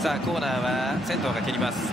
さあコーナーは先頭が蹴ります。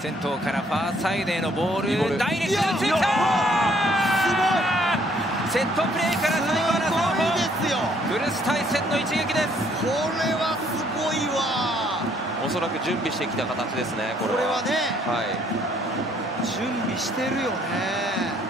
先頭からファーサイドへのボールダイレクト通過セットプレーから最後は3本フルス対戦の一撃です。これはすごいわ。おそらく準備してきた形ですねこれはね。はい。準備してるよね。